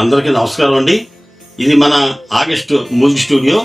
అందరికీ నమస్కారం అండి. ఇది మన ఆగస్ట్ మ్యూజిక్ స్టూడియో.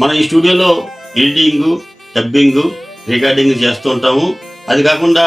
మన ఈ స్టూడియోలో ఎడిటింగ్ డబ్బింగ్ రికార్డింగ్ చేస్తూ ఉంటాము. అది కాకుండా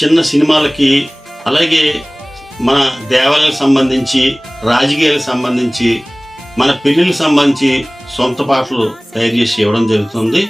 చిన్న సినిమాలకి అలాగే మన దేవాలయాలకు సంబంధించి రాజకీయాలకు సంబంధించి మన పెళ్ళిళ్ళకి సంబంధించి సొంత పాటలు తయారు చేసి ఇవ్వడం జరుగుతుంది.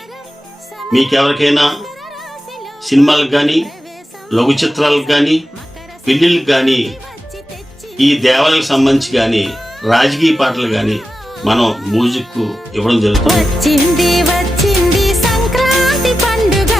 మీకు ఎవరికైనా సినిమాలకు కానీ లఘు చిత్రాలకు కానీ పెళ్ళిళ్ళకి కానీ ఈ దేవాలయాలకు సంబంధించి కానీ రాజకీయ పాటలు కానీ మనం మ్యూజిక్ ఇవ్వడం జరుగుతుంది. వచ్చింది వచ్చింది సంక్రాంతి పండుగ.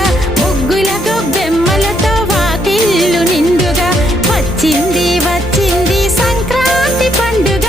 బెమ్మలతో వాకిళ్ళు నిండుగా. వచ్చింది వచ్చింది సంక్రాంతి పండుగ.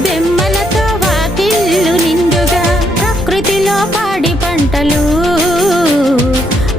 బెమ్మలతో వాకిళ్ళు నిండుగా. ప్రకృతిలో పాడి పంటలు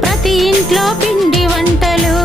ప్రతి ఇంట్లో పిండి వంటలు.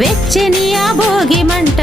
వెచ్చని ఆ భోగి మంట